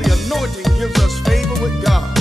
anointing gives us favor with God.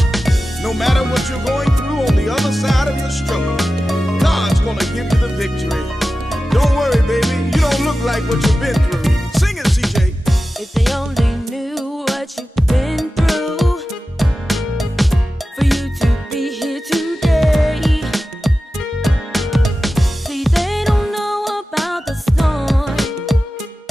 No matter what you're going through on the other side of your struggle, God's gonna give you the victory. Don't worry, baby. You don't look like what you've been through. Sing it, CJ. They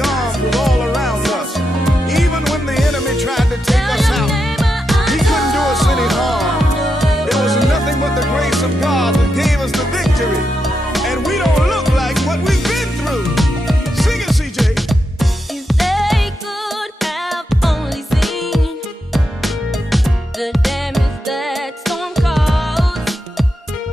armed was all around us. Even when the enemy tried to take us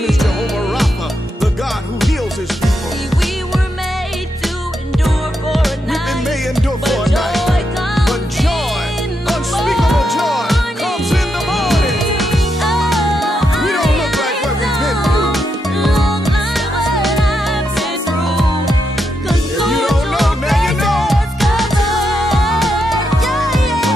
name is Jehovah.